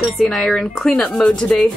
Jesse and I are in cleanup mode today.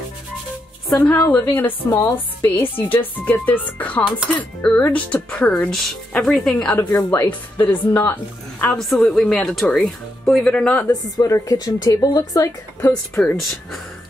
Somehow, living in a small space, you just get this constant urge to purge everything out of your life that is not absolutely mandatory. Believe it or not, this is what our kitchen table looks like post-purge.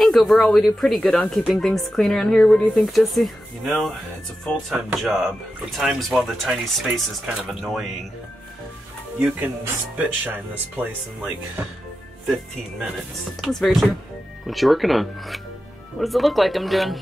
I think overall we do pretty good on keeping things clean around here. What do you think, Jesse? You know, it's a full-time job. At times while the tiny space is kind of annoying, you can spit shine this place in like 15 minutes. That's very true. What you working on? What does it look like I'm doing?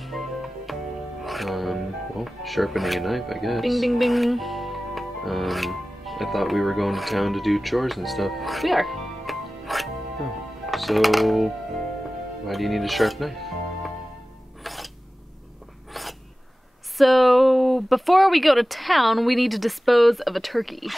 Um, well, sharpening a knife, I guess. Bing, bing, bing. Um, I thought we were going to town to do chores and stuff. We are. So, why do you need a sharp knife? So, before we go to town, we need to dispose of a turkey.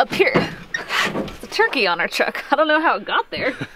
Up here. It's a turkey on our truck. I don't know how it got there.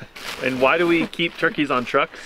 And why do we keep turkeys on trucks?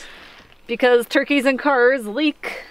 Because turkeys and cars leak.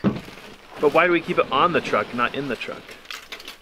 But why do we keep it on the truck, not in the truck?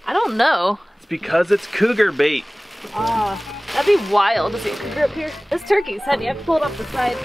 I don't know. It's because it's cougar bait. Ah, that'd be wild to see a cougar up here. This turkey's heavy. I have to pull it off the side.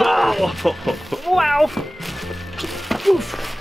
oh. wow. Oof.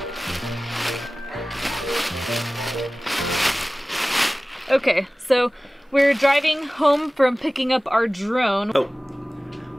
Okay, so we're driving home from picking up our drone. Oh,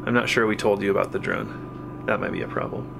I'm not sure we told you about the drone. That might be a problem.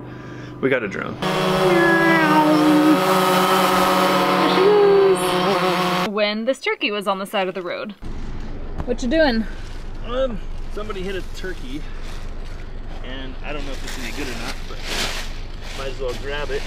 We got a drone. This turkey was on the side of the road. What you doing? Um, somebody hit a turkey, and I don't know if it's any good or not, but might as well grab it.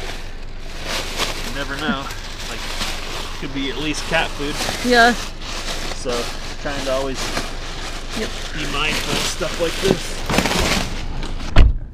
You never know. Like, could be at least cat food. Yeah. So, trying to always be mindful of stuff like this.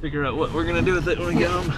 Figure out what we're gonna do with it when we get home.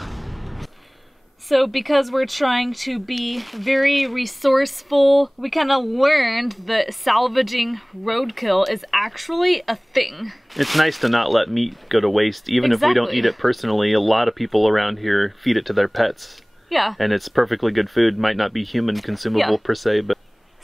So because we're trying to be very resourceful, we kind of learned that salvaging roadkill is actually a thing. It's nice to not let meat go to waste, even if we don't eat it personally. A lot of people around here feed it to their pets, Yeah. and it's perfectly good food. Might not be human consumable Yeah. per se, but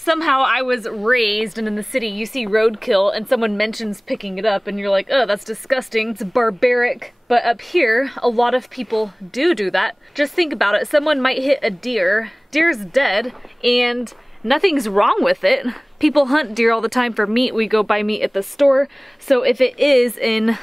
Somehow I was raised and in the city you see roadkill and someone mentions picking it up and you're like, oh, that's disgusting. It's barbaric. But up here, a lot of people do do that. Just think about it. Someone might hit a deer. Deer's dead and nothing's wrong with it. People hunt deer all the time for meat. We go buy meat at the store. So if it is in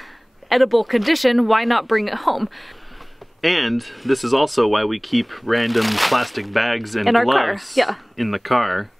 edible condition, why not bring it home? And this is also why we keep random plastic bags and In gloves yeah. in the car.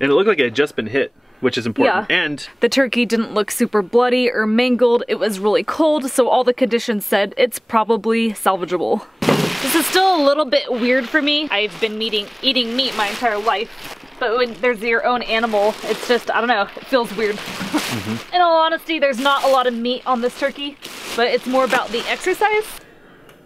And it looked like it had just been hit, which is important. Yeah. And The turkey didn't look super bloody or mangled. It was really cold, so all the conditions said it's probably salvageable. This is still a little bit weird for me. I've been eating, eating meat my entire life, but when there's your own animal, it's just, I don't know, it feels weird. Mm-hmm. In all honesty, there's not a lot of meat on this turkey, but it's more about the exercise.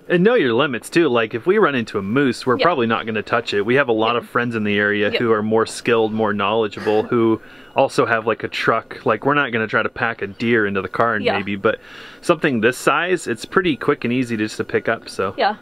And know your limits too. Like if we run into a moose, we're Yeah. probably not going to touch it. We have a lot Yeah. of friends in the area Yeah. who are more skilled, more knowledgeable, who also have like a truck. Like we're not going to try to pack a deer into the car and Yeah. maybe, but something this size, it's pretty quick and easy just to pick up. So, Yeah,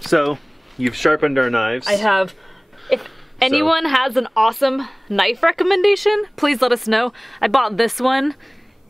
so you've sharpened our knives. I have. If anyone has an awesome knife recommendation, please let us know. I bought this one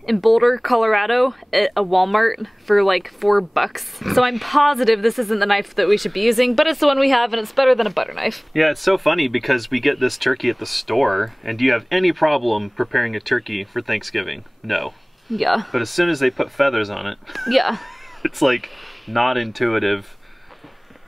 in Boulder, Colorado at a Walmart for like four bucks. So I'm positive this isn't the knife that we should be using, but it's the one we have and it's better than a butter knife. Yeah, it's so funny because we get this turkey at the store, and do you have any problem preparing a turkey for Thanksgiving? No. Yeah, But as soon as they put feathers on it, yeah. it's like not intuitive.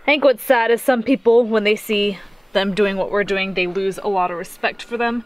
I think what's sad is some people, when they see them doing what we're doing, they lose a lot of respect for them.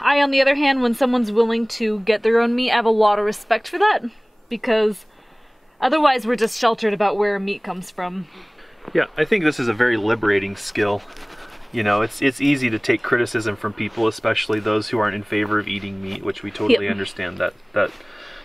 I, on the other hand, when someone's willing to get their own meat, I have a lot of respect for that because otherwise we're just sheltered about where meat comes from. Yeah, I think this is a very liberating skill. You know, it's it's easy to take criticism from people, especially those who aren't in favor of eating meat, which we totally Yep. understand that that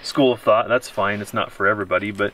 school of thought. That's fine. It's not for everybody, but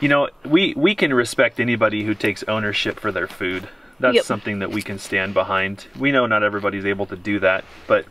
you know, we we can respect anybody who takes ownership for their food. That's Yep. something that we can stand behind. We know not everybody's able to do that, but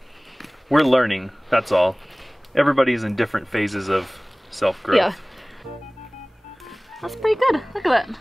we're learning. That's all. Everybody's in different phases of self-growth. Yeah. That's pretty good. Look at that.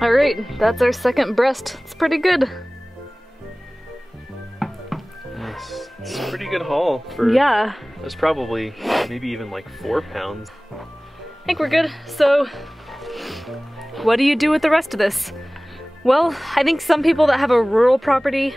All right, that's our second breast. It's pretty good. Good haul for. Yeah, That's probably maybe even like four pounds. I think we're good. So, what do you do with the rest of this? Well, I think some people that have a rural property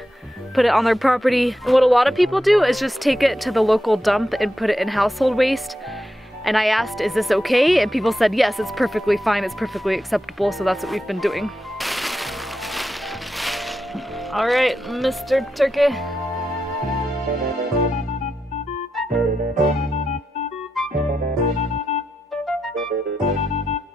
put it on their property. And what a lot of people do is just take it to the local dump and put it in household waste. And I asked, is this okay? And people said, yes, it's perfectly fine, it's perfectly acceptable, so that's what we've been doing. All right, Mr. Turkey.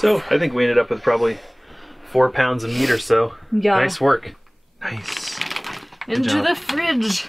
So I think we ended up with probably four pounds of meat or so. Yeah. Nice work. Nice. into job. the fridge.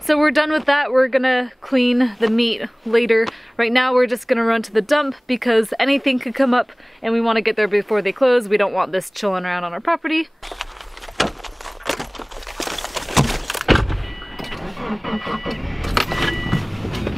So we're done with that. We're gonna clean the meat later. Right now we're just gonna run to the dump because anything could come up and we wanna get there before they close. We don't want this chilling around on our property.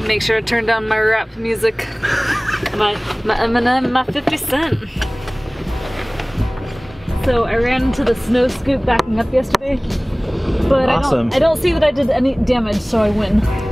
Make sure to turn down my rap music. my, my Eminem, my 50 Cent. So I ran into the snow scoop backing up yesterday. But I, don't, I don't see that I did any damage, so I win.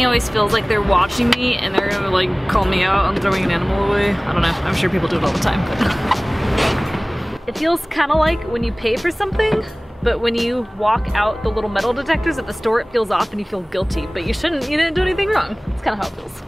Me always feels like they're watching me and they're gonna like call me out on throwing an animal away. I don't know. I'm sure people do it all the time, but it feels kind of like when you pay for something, but when you walk out the little metal detectors at the store, it feels off and you feel guilty. But you shouldn't. You didn't do anything wrong. That's kind of how it feels.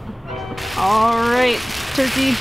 All right, turkey.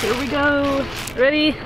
Here we go. Ready?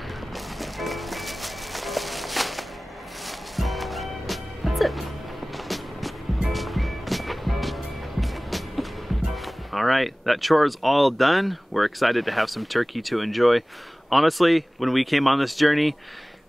All right, that chore is all done. We're excited to have some turkey to enjoy. Honestly, when we came on this journey,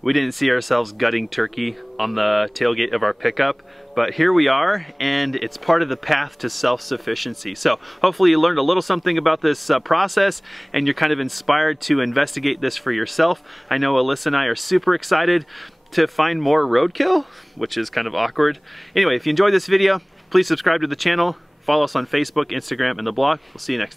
we didn't see ourselves gutting turkey on the tailgate of our pickup, but here we are, and it's part of the path to self-sufficiency. So hopefully you learned a little something about this uh, process, and you're kind of inspired to investigate this for yourself. I know Alyssa and I are super excited to find more roadkill, which is kind of awkward. Anyway, if you enjoyed this video, please subscribe to the channel, follow us on Facebook, Instagram, and the blog. We'll see you next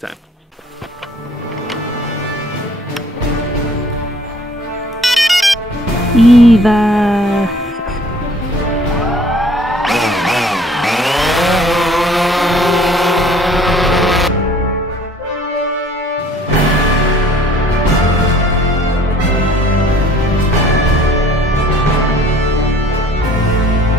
time. Eva.